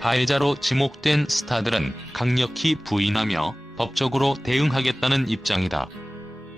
가해자로 지목된 스타들은 강력히 부인하며 법적으로 대응하겠다는 입장이다.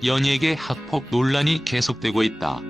연예계 학폭 논란이 계속되고 있다.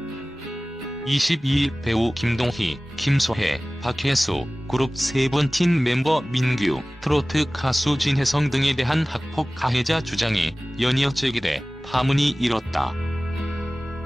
22일 배우 김동희, 김소혜, 박혜수, 그룹 세븐틴 멤버 민규, 트로트 가수 진혜성 등에 대한 학폭 가해자 주장이 연이어 제기돼 파문이 일었다.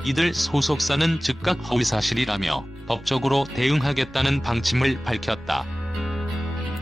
이들 소속사는 즉각 허위사실이라며 법적으로 대응하겠다는 방침을 밝혔다.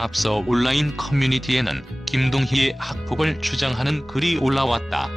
앞서 온라인 커뮤니티에는 김동희의 학폭을 주장하는 글이 올라왔다.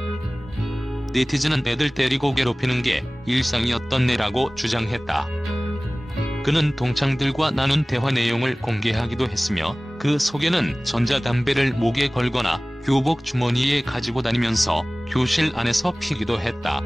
네티즌은 애들 때리고 괴롭히는 게 일상이었던 내라고 주장했다. 그는 동창들과 나눈 대화 내용을 공개하기도 했으며 그 속에는 전자담배를 목에 걸거나 교복 주머니에 가지고 다니면서 교실 안에서 피기도 했다.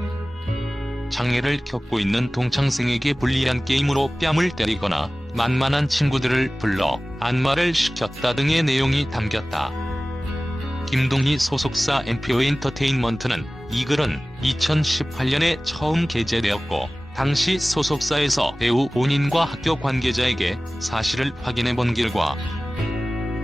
장애를 겪고 있는 동창생에게 불리한 게임으로 뺨을 때리거나 만만한 친구들을 불러 안마를 시켰다 등의 내용이 담겼다. 김동희 소속사 엠피오 엔터테인먼트는 이 글은 2018년에 처음 게재되었고 당시 소속사에서 배우 본인과 학교 관계자에게 사실을 확인해 본 결과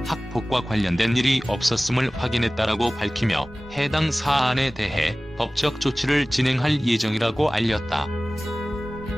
학폭과 관련된 일이 없었음을 확인했다라고 밝히며 해당 사안에 대해 법적 조치를 진행할 예정이라고 알렸다.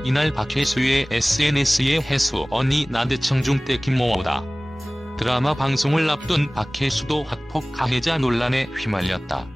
이날 박혜수의 SNS에 해수 언니 나대청 때 김모호다. 드라마 방송을 앞둔 박혜수도 학폭 가해자 논란에 휘말렸다.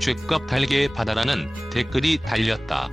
죗값 달게 받아라는 댓글이 달렸다.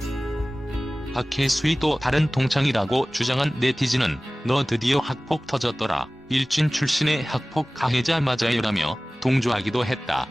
박혜수이 또 다른 동창이라고 주장한 네티즌은 너 드디어 학폭 터졌더라. 일진 출신의 학폭 가해자 맞아요라며 동조하기도 했다.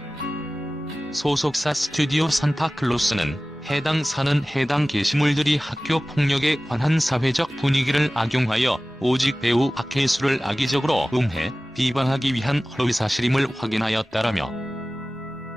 소속사 스튜디오 산타클로스는 해당 사는 해당 게시물들이 학교 폭력에 관한 사회적 분위기를 악용하여 오직 배우 박혜수를 악의적으로 음해, 비방하기 위한 허위사실임을 확인하였다라며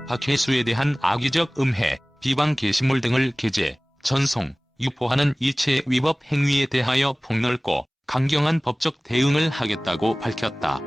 박혜수에 대한 악의적 음해, 비방 게시물 등을 게재, 전송, 유포하는 일체 위법 행위에 대하여 폭넓고 강경한 법적 대응을 하겠다고 밝혔다.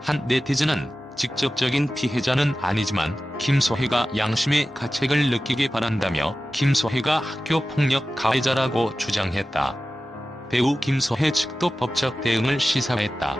한 네티즌은 직접적인 피해자는 아니지만 김소혜가 양심의 가책을 느끼게 바란다며 김소혜가 학교 폭력 가해자라고 주장했다. 배우 김소혜 측도 법적 대응을 시사했다.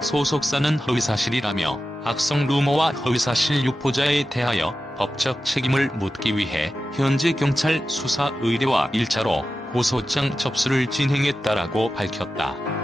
소속사는 허위사실이라며 악성 루머와 허위사실 유포자에 대하여 법적 책임을 묻기 위해 현재 경찰 수사 의뢰와 일차로 고소장 접수를 진행했다라고 밝혔다.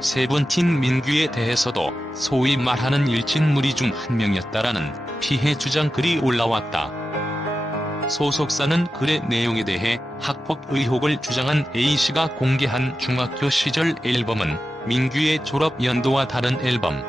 세븐틴 민규에 대해서도 소위 말하는 일진 무리 중 한 명이었다라는 피해 주장 글이 올라왔다. 소속사는 글의 내용에 대해 학폭 의혹을 주장한 A씨가 공개한 중학교 시절 앨범은 민규의 졸업 연도와 다른 앨범.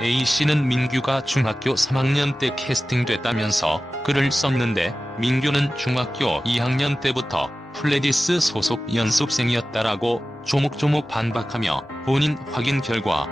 A씨는 민규가 중학교 3학년 때 캐스팅됐다면서 글을 썼는데 민규는 중학교 2학년 때부터 플레디스 소속 연습생이었다라고 조목조목 반박하며 본인 확인 결과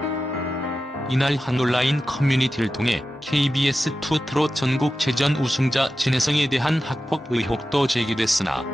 이날 한 온라인 커뮤니티를 통해 KBS2 트롯 전국 체전 우승자 진혜성에 대한 학폭 의혹도 제기됐으나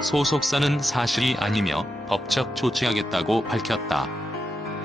소속사는 사실이 아니며 법적 조치하겠다고 밝혔다.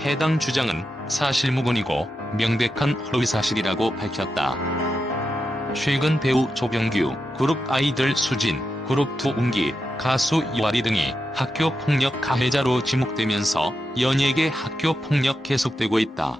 해당 주장은 사실무근이고 명백한 허위사실이라고 밝혔다. 최근 배우 조병규, 그룹 아이들 수진, 그룹2 운기, 가수 이와리 등이 학교 폭력 가해자로 지목되면서 연예계 학교 폭력 계속되고 있다.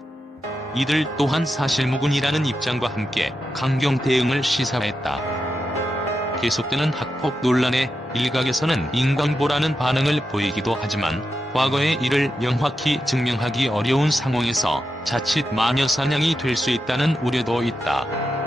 이들 또한 사실무근이라는 입장과 함께 강경 대응을 시사했다. 계속되는 학폭 논란에 일각에서는 인광보라는 반응을 보이기도 하지만 과거의 일을 명확히 증명하기 어려운 상황에서 자칫 마녀 사냥이 될 수 있다는 우려도 있다.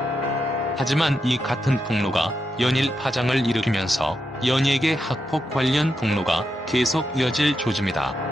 하지만 이 같은 폭로가 연일 파장을 일으키면서 연예계 학폭 관련 폭로가 계속 이어질 조짐이다.